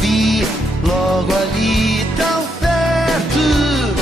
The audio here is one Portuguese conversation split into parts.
vi logo ali tão perto,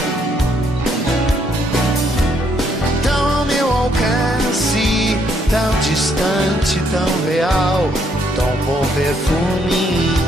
tão ao meu alcance, tão distante, tão real, tão bom perfume.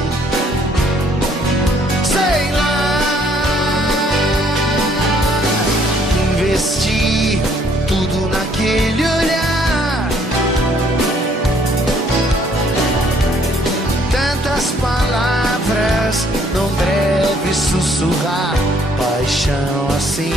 Sussurrar, paixão assim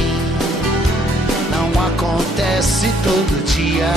não acontece todo dia.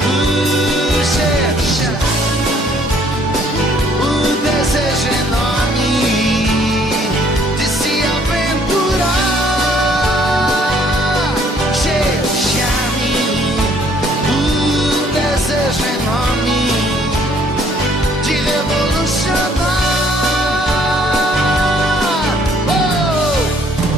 Uh, gente,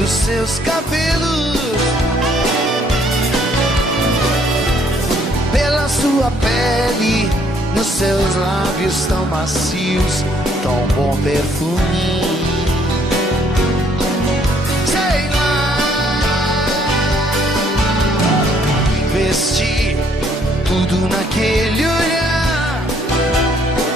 entre os seus cabelos. Pela sua pele, nos seus lábios tão macios, tão bom perfume. Sei lá, investi tudo naquele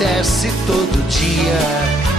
acontece todo dia.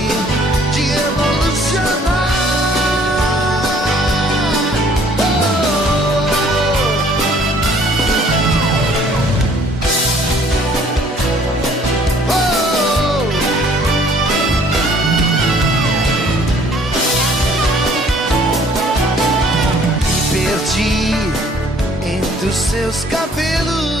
Entre os seus cabelos.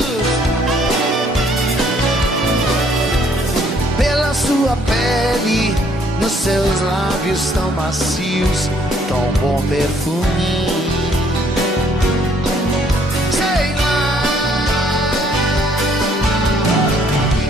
pela sua pele, nos seus lábios tão macios, tão bom perfume. Sei lá,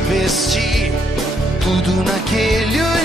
investi tudo naquele olhar.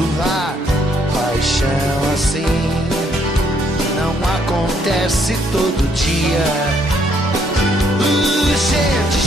sussurrar. Paixão assim não acontece todo dia. Uh, gente.